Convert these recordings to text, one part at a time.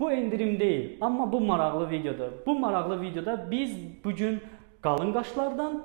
Bu endirim deyil, amma bu maraqlı videodur. Bu maraqlı videoda biz bu gün qalın qaşlardan,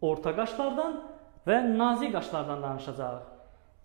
orta qaşlardan və nazik qaşlardan danışacağıq.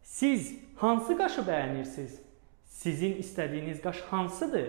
Siz hansı qaşı bəyənirsiniz? Sizin istədiyiniz qaş hansıdır?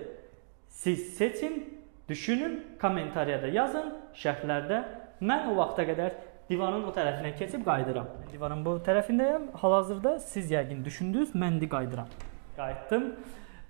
Siz seçin, düşünün, kommentariyada yazın, şərhlərdə. Mən o vaxta qədər divarın o tərəfinə keçib qayıdıram. Divarın bu tərəfindəyəm. Hal-hazırda siz yəqin düşündünüz, mən də qayıdıram. Qayıtdım.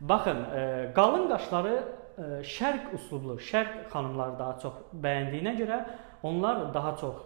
Baxın, e, qalın qaşları e, şərq üslublu, şərq xanımları daha çox bəyəndiyinə görə onlar daha çox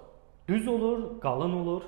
düz olur, qalın olur.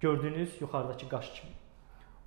Gördüyünüz yuxarıdakı qaş kimi.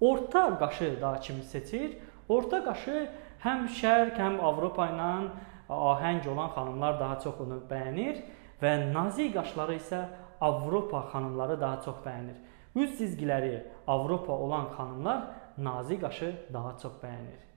Orta qaşı daha kimi seçir. Orta qaşı həm şərq, həm Avropa ilə ahəng olan xanımlar daha çox onu bəyənir və nazik qaşları isə Avropa xanımları daha çox bəyənir. Üz cizgiləri Avropa olan xanımlar nazik qaşı daha çox bəyənir.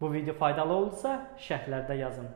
Bu video faydalı olsa şərhlərdə yazın.